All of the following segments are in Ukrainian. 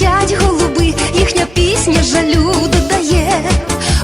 летять голуби, їхня пісня жалю додає.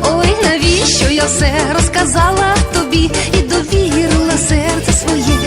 Ой, навіщо я все розказала тобі і довірила серце своє?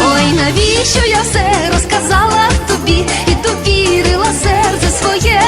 Ой, навіщо я все розказала тобі і довірила серце своє?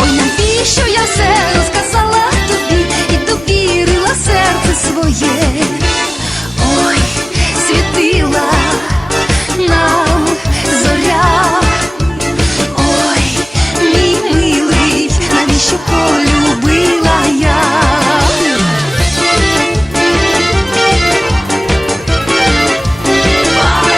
Ой, навіщо я все розказала тобі і довірила серце своє?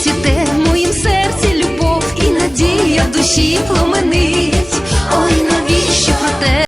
цвіте в моїм серці любов і надія душі.